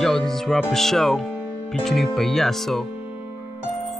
Yo, this is Rapper Show, featuring Payaso.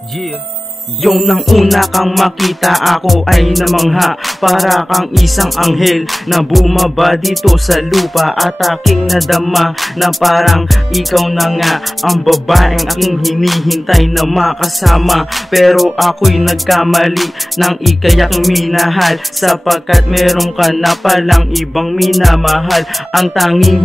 Yeah. Yung nang una kang makita ako ay namangha. Para kang isang anghel na bumaba dito sa lupa. At aking nadama na parang ikaw na nga. Ang babaeng aking hinihintay na makasama. Pero ako'y nagkamali nang ikayak minahal. Sapagkat meron ka na palang ibang minamahal. Ang tanging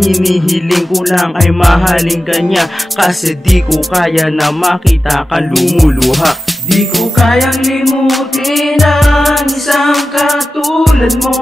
hinihiling ko lang ay mahalin kanya Kasi di ko kaya na makita ka lumuluha Di ko kayang limutin ang isang katulad mo.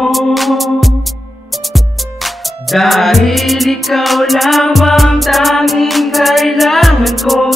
Dahil ikaw lamang tanging kailangan ko.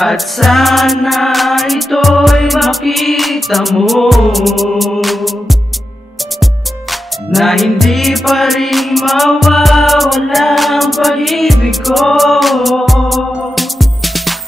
At sana ito'y makita mo. Na hindi pa rin mawawala ang pag-ibig ko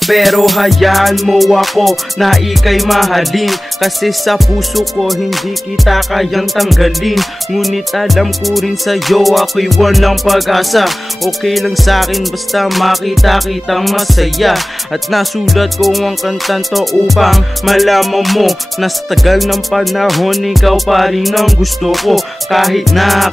pero hayaan mo ako na ikay mahalin. Kasi sa puso ko hindi kita kayang tanggalin. Ngunit alam ko rin sa'yo ako'y walang pag-asa. Okay lang sa'kin basta makita kitang masaya. At nasulat ko ang kantang to upang malaman mo Na sa tagal ng panahon ikaw pa rin ang gusto ko. Kahit na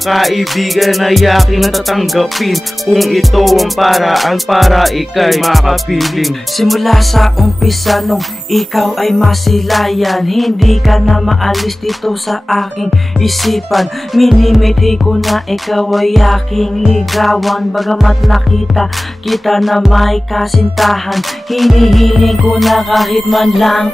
kaibigan ay aking natatanggapin Kung ito ang paraan para ikay makapiling Simula sa umpisa nung ikaw ay masilayan Hindi ka na maalis dito sa aking isipan. Minimiti ko na ikaw ay aking ligawan Bagamat nakita kita na may kasintahan. Hinihiling ko na kahit man lang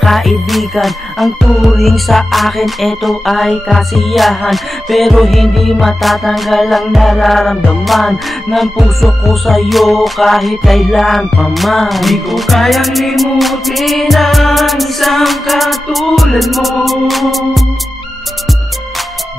kaibigan Ang turing sa akin ito ay kasiyahan. Pero hindi matatanggal ang nararamdaman Ng puso ko sa'yo kahit kailan pa man. Di ko kayang limutin ang isang katulad mo.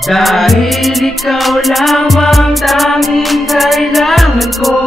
Dahil ikaw lamang tanging kailangan ko.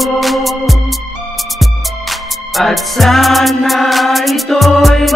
At sana ito'y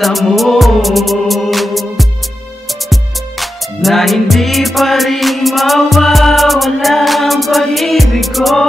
makita mo Na hindi pa rin mawawala ang pag-ibig ko.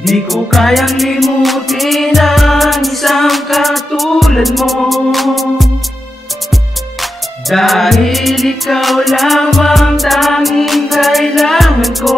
Di ko kayang limutin ang isang katulad mo. Dahil ikaw lamang tanging kailangan ko.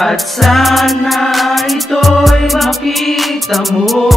At sana ito'y makita mo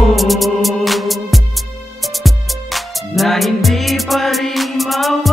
Na hindi pa rin mawala.